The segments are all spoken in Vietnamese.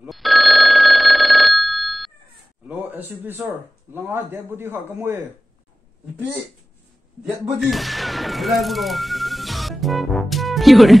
Hello. Hello, SCP sir. Langa dead body ha kamwe. Ipi. Dead body. Bilai bulo. Yore.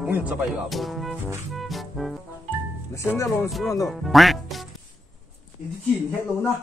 Mungin sa payo abo. Nasenda lo sa rondo. Idi ti, hello na.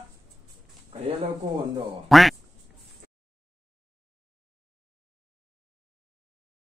Kaya la ko ando.